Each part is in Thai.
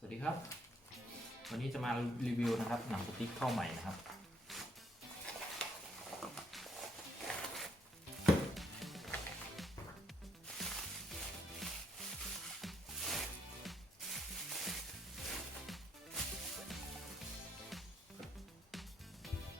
สวัสดีครับ วันนี้จะมารีวิวนะครับหนังสติ๊กเข้าใหม่นะครับ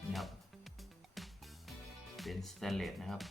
นี่ครับ เป็นสแตนเลสนะครับ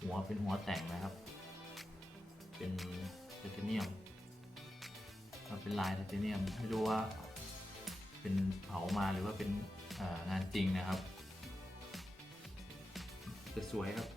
หัวเป็นหัวแต่งนะครับ เป็น ไทเทเนียมมันเป็นลายไทเทเนียมไม่รู้ว่าเป็นเผามาหรือว่าเป็นงานจริงนะครับจะสวยครับ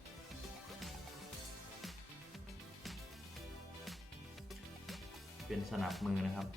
เป็นสนับมือนะครับ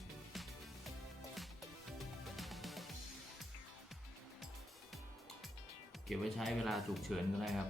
เก็บไว้ใช้เวลาฉุกเฉินก็ได้ครับ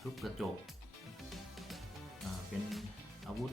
ทุบกระจกเป็นอาวุธ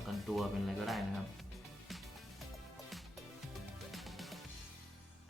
องกันตัวเป็นอะไรก็ได้นะครับ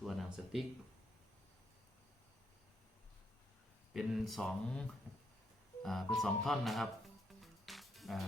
ตัวหนังสติ๊ก เป็นสองอเป็นสองท่อนนะครับ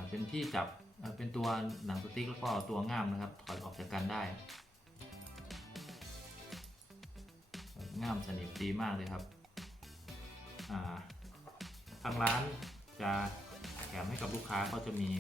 เป็นที่จับเป็นตัวหนังสติ๊กแล้วก็ตัวง่ามนะครับ ถอดออกจากกันได้ง่ามสนิทดีมากเลยครับทางร้านจะแถมให้กับลูกค้าก็จะมี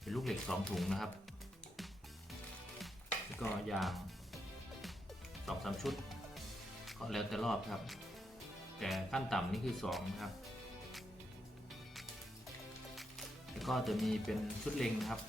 เป็นลูกเหล็ก2ถุงนะครับ แล้วก็ยางสองสามชุด ก็แล้วแต่รอบครับ แต่ขั้นต่ำนี่คือ2นะครับ แล้วก็จะมีเป็นชุดเล็งนะครับ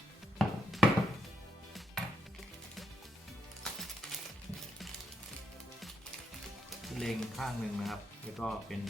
ชุดเล็งข้างหนึ่งนะครับ แล้วก็เป็น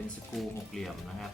เป็นสกรูหกเหลี่ยมนะครับ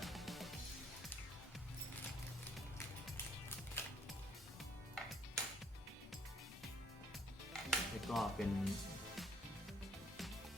แล้วก็เป็น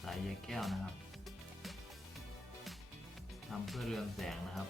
สายใยแก้วนะครับทำเพื่อเรืองแสงนะครับ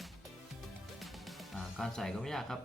การใส่ก็ไม่ยากครับ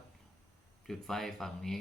จุดไฟฝั่งนี้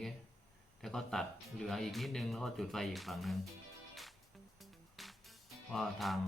แล้วก็ตัดเหลืออีกนิดนึงแล้วก็จุดไฟอีกฝั่งหนึ่งว่าทาง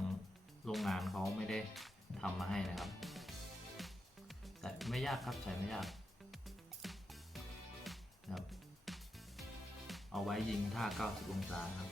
โรงงานเขาไม่ได้ ทำมาให้นะครับใส่ไม่ยากครับใส่ไม่ยากนะครับเอาไว้ยิงท่า 90 องศาครับ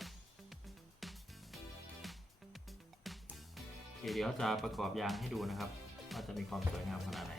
เคเดี๋ยวจะประกอบยางให้ดูนะครับ ว่าจะมีความสวยงามขนาดไหน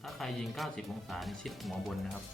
ถ้าใครยิง 90 องศานี่ชิดหัวบนนะครับ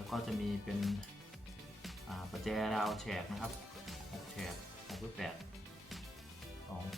แล้วก็จะมีเป็นประแจดาวแฉกนะครับ6แฉก6หรือ8 2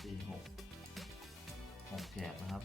4 6 6แฉกนะครับ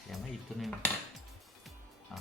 แถมให้อีกตัวหนึ่ง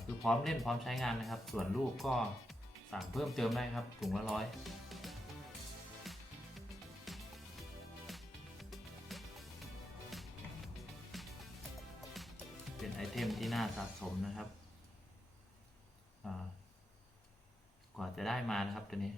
คือพร้อมเล่นพร้อมใช้งานนะครับ ส่วนลูกก็สั่งเพิ่มเติมได้ครับ ถุงละร้อยเป็นไอเทมที่น่าสะสมนะครับอ่ากว่า จะได้มานะครับตัวนี้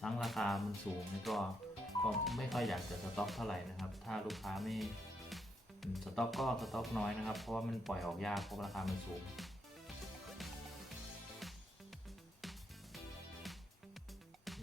ทั้งราคามันสูงแล้วก็ก็ไม่ค่อยอยากจะสต็อกเท่าไหร่นะครับ ถ้าลูกค้าไม่สต็อกก็สต็อกน้อยนะครับ เพราะว่ามันปล่อยออกยากเพราะราคามันสูง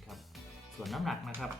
ครับ ส่วนน้ำหนักนะครับ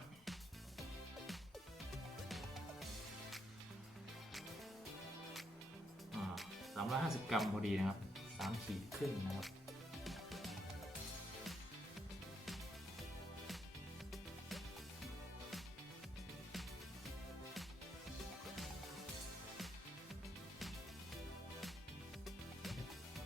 สามร้อยห้าสิบกรัมพอดีนะครับสามขีดครึ่งนะครับ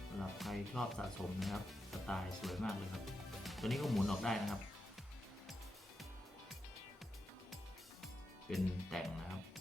สำหรับใครชอบสะสมนะครับ สไตล์สวยมากเลยครับ ตัวนี้ก็หมุนออกได้นะครับ เป็นแต่งนะครับ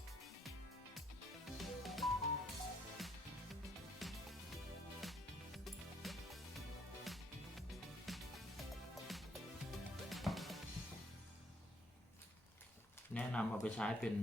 นำเอาไปใช้เป็น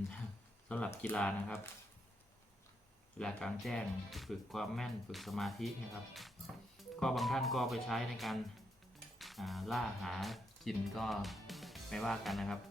สำหรับกีฬานะครับกีฬากลางแจ้งฝึกความแม่นฝึกสมาธินะครับ ก็บางท่านก็ไปใช้ในการล่าหากินก็ไม่ว่ากันนะครับ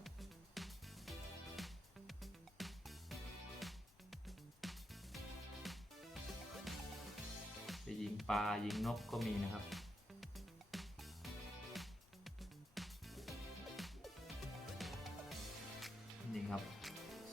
จะยิงปลายิงนกก็มีนะครับ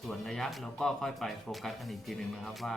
ส่วนระยะเราก็ค่อยไปโฟกัสกันอีกทีหนึ่งนะครับว่า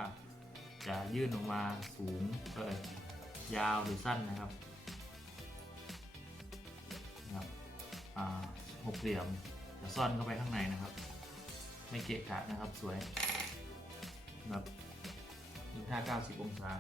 จะยื่นออกมาสูงเออยาวหรือสั้นนะครับนะครับหกเหลี่ยมจะซ่อนเข้าไปข้างในนะครับ ไม่เกะกะนะครับสวยแบบยี่ห้าเก้าสิบองศา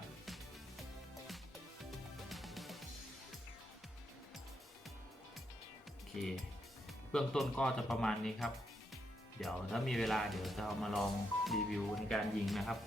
โอเคเบื้องต้นก็จะประมาณนี้ครับ เดี๋ยวถ้ามีเวลาเดี๋ยวจะเอามาลองรีวิวในการยิงนะครับ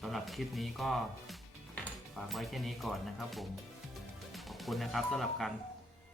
สำหรับคลิปนี้ก็ฝากไว้แค่นี้ก่อนนะครับผม ขอบคุณนะครับสำหรับการ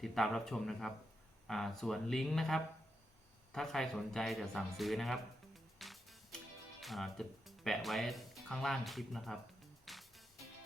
ติดตามรับชมนะครับส่วนลิงก์นะครับ ถ้าใครสนใจจะสั่งซื้อนะครับจะแปะไว้ข้างล่างคลิปนะครับ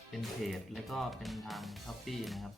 เป็นเพจแล้วก็เป็นทาง s h อ p e e นะครับ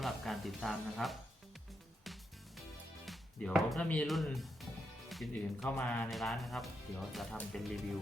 ำหรับการติดตามนะครับ เดี๋ยวถ้ามีรุ่นอื่นๆเข้ามาในร้านนะครับ เดี๋ยวจะทำเป็นรีวิว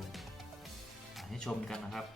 ให้ชมกันนะครับ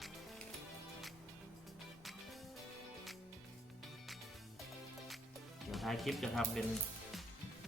เดี๋ยวท้ายคลิปจะทำเป็น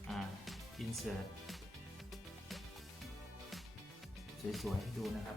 อ่า insert สวยๆให้ดูนะครับ